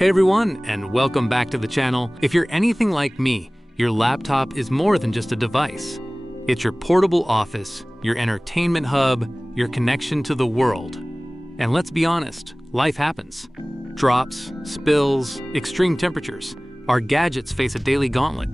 Hey everyone, and welcome back to the channel. If you're anything like me, your laptop is more than just a device. It's your portable office, your entertainment hub, your connection to the world. And let's be honest, life happens. Drops, spills, extreme temperatures. Our gadgets face a daily gauntlet.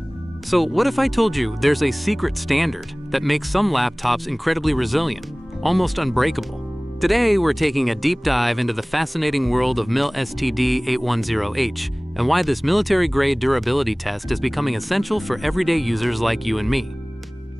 So what if I told you there's a secret standard that makes some laptops incredibly resilient, almost unbreakable? Today, we're taking a deep dive into the fascinating world of MIL STD810H and why this military-grade durability test is becoming essential for everyday users like you and me.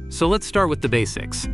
So let's start with the basics.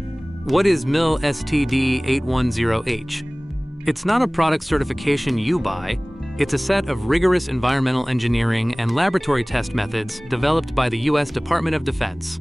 What is MIL STD810H? It's not a product certification you buy, it's a set of rigorous environmental engineering and laboratory test methods developed by the U.S. Department of Defense.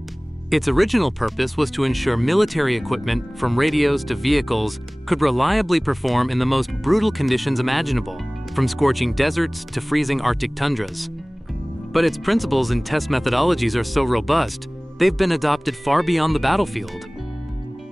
Its original purpose was to ensure military equipment, from radios to vehicles, could reliably perform in the most brutal conditions imaginable, from scorching deserts to freezing Arctic tundras. But its principles and test methodologies are so robust, they've been adopted far beyond the battlefield.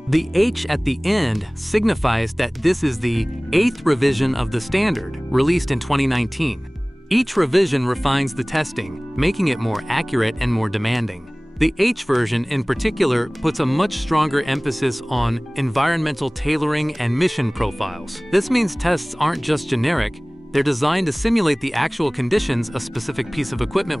The H at the end signifies that this is the eighth revision of the standard, released in 2019. Each revision refines the testing, making it more accurate and more demanding. The H version in particular puts a much stronger emphasis on environmental tailoring and mission profiles. This means tests aren't just generic, they're designed to simulate the actual conditions a specific piece of equipment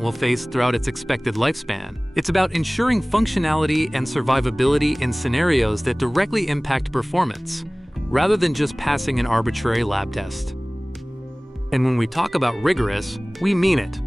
will face throughout its expected lifespan. It's about ensuring functionality and survivability in scenarios that directly impact performance, rather than just passing an arbitrary lab test. And when we talk about rigorous, we mean it.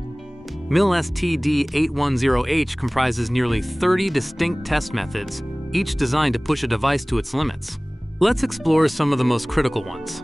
MIL-STD810H comprises nearly 30 distinct test methods, each designed to push a device to its limits. Let's explore some of the most critical ones.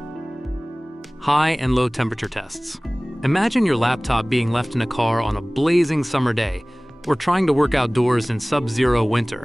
High and low temperature tests. Imagine your laptop being left in a car on a blazing summer day or trying to work outdoors in sub-zero winter.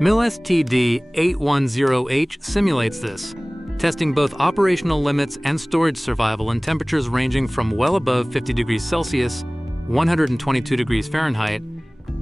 MIL-STD810H simulates this, testing both operational limits and storage survival in temperatures ranging from well above 50 degrees Celsius 122 degrees Fahrenheit,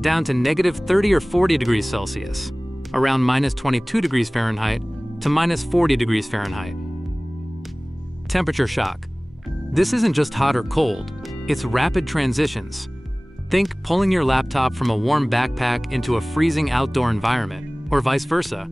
down to negative 30 or 40 degrees Celsius, around minus 22 degrees Fahrenheit to minus 40 degrees Fahrenheit. Temperature shock. This isn't just hot or cold, it's rapid transitions. Think pulling your laptop from a warm backpack into a freezing outdoor environment, or vice versa.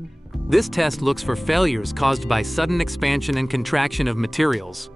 This test looks for failures caused by sudden expansion and contraction of materials.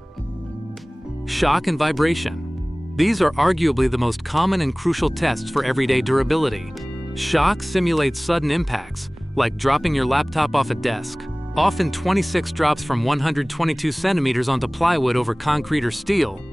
Shock and vibration. These are arguably the most common and crucial tests for everyday durability. Shock simulates sudden impacts, like dropping your laptop off a desk, often 26 drops from 122 centimeters onto plywood over concrete or steel,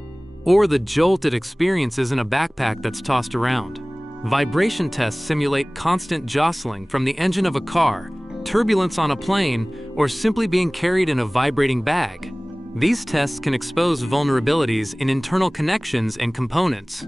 or the jolt it experiences in a backpack that's tossed around. Vibration tests simulate constant jostling from the engine of a car, turbulence on a plane, or simply being carried in a vibrating bag. These tests can expose vulnerabilities in internal connections and components.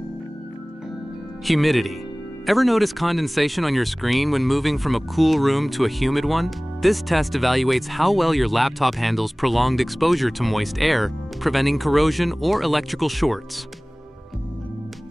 Humidity. Ever notice condensation on your screen when moving from a cool room to a humid one? This test evaluates how well your laptop handles prolonged exposure to moist air, preventing corrosion or electrical shorts.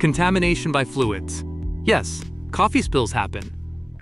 Contamination by fluids. Yes, coffee spills happen,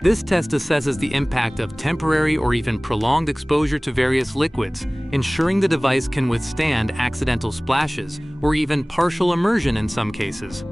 this test assesses the impact of temporary or even prolonged exposure to various liquids, ensuring the device can withstand accidental splashes or even partial immersion in some cases.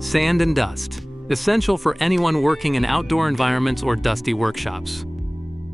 Sand and dust, essential for anyone working in outdoor environments or dusty workshops.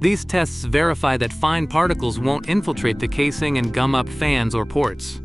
These tests verify that fine particles won't infiltrate the casing and gum up fans or ports.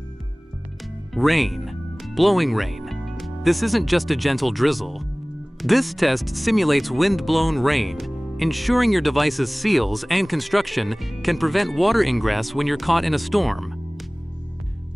Rain, blowing rain. This isn't just a gentle drizzle, this test simulates wind-blown rain, ensuring your device's seals and construction can prevent water ingress when you're caught in a storm.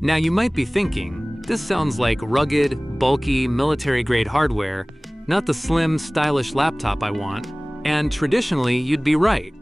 Now you might be thinking, this sounds like rugged, bulky, military-grade hardware, not the slim, stylish laptop I want, and traditionally you'd be right.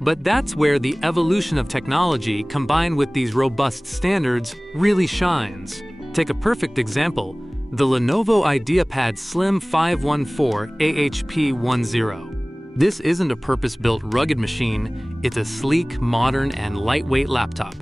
But that's where the evolution of technology combined with these robust standards really shines. Take a perfect example, the Lenovo IdeaPad Slim 5 14AHP10. This isn't a purpose-built rugged machine, it's a sleek, modern, and lightweight laptop.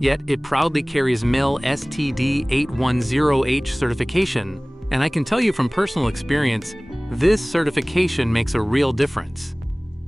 Yet it proudly carries MIL STD810H certification, and I can tell you from personal experience, this certification makes a real difference.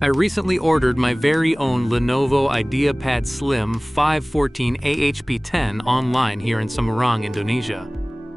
I recently ordered my very own Lenovo IdeaPad Slim 5 14AHP10 online here in Semarang, Indonesia.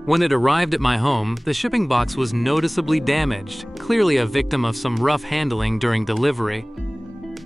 When it arrived at my home, the shipping box was noticeably damaged, clearly a victim of some rough handling during delivery.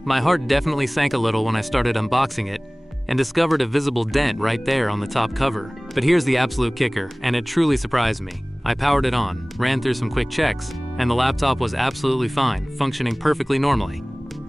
My heart definitely sank a little when I started unboxing it, and discovered a visible dent right there on the top cover. But here's the absolute kicker, and it truly surprised me. I powered it on, ran through some quick checks, and the laptop was absolutely fine, functioning perfectly normally.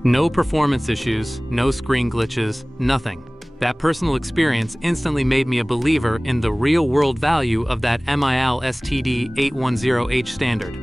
No performance issues, no screen glitches, nothing. That personal experience instantly made me a believer in the real-world value of that MIL STD 810H standard.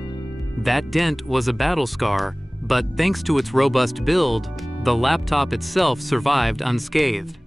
That dent was a battle scar, but thanks to its robust build, the laptop itself survived unscathed.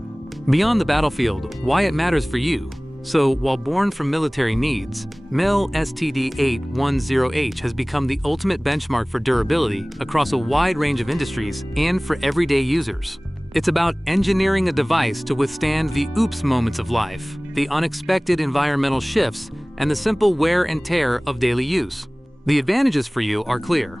Beyond the battlefield, why it matters for you. So, while born from military needs, MIL STD810H has become the ultimate benchmark for durability across a wide range of industries and for everyday users. It's about engineering a device to withstand the oops moments of life, the unexpected environmental shifts, and the simple wear and tear of daily use. The advantages for you are clear.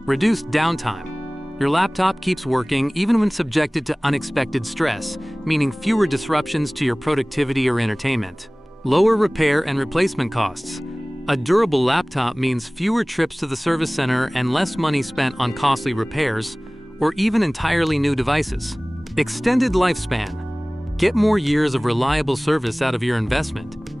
Reduced downtime, your laptop keeps working even when subjected to unexpected stress, meaning fewer disruptions to your productivity or entertainment. Lower repair and replacement costs. A durable laptop means fewer trips to the service center and less money spent on costly repairs or even entirely new devices. Extended lifespan. Get more years of reliable service out of your investment,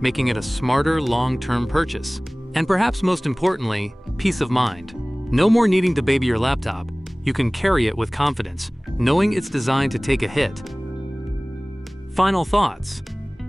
making it a smarter long-term purchase. And perhaps most importantly, peace of mind. No more needing to baby your laptop you can carry it with confidence, knowing it's designed to take a hit. Final thoughts.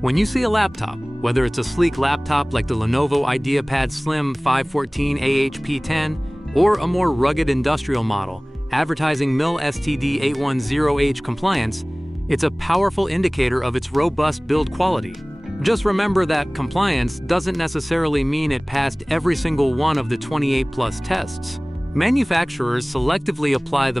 When you see a laptop, whether it's a sleek laptop like the Lenovo IdeaPad Slim 5 14AHP10 or a more rugged industrial model, advertising MIL STD 810H compliance, it's a powerful indicator of its robust build quality. Just remember that compliance doesn't necessarily mean it passed every single one of the 28 plus tests. Manufacturers selectively apply the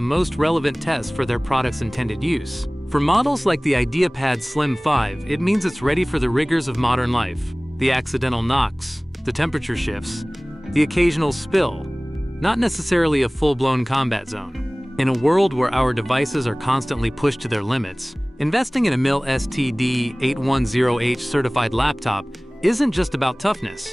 most relevant tests for their product's intended use. For models like the IdeaPad Slim 5, it means it's ready for the rigors of modern life. The accidental knocks, the temperature shifts, the occasional spill, not necessarily a full-blown combat zone. In a world where our devices are constantly pushed to their limits, investing in a MIL STD 810H certified laptop isn't just about toughness.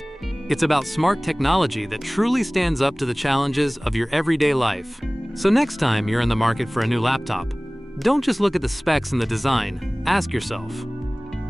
It's about smart technology that truly stands up to the challenges of your everyday life. So next time you're in the market for a new laptop, don't just look at the specs and the design. Ask yourself,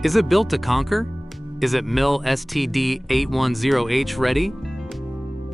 is it built to conquer? Is it MIL STD 810H ready?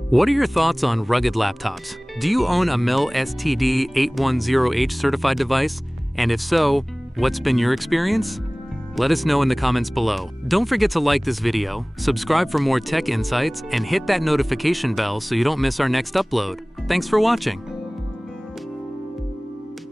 What are your thoughts on rugged laptops? Do you own a MIL STD 810H certified device? And if so, what's been your experience? Let us know in the comments below. Don't forget to like this video, subscribe for more tech insights, and hit that notification bell so you don't miss our next upload. Thanks for watching.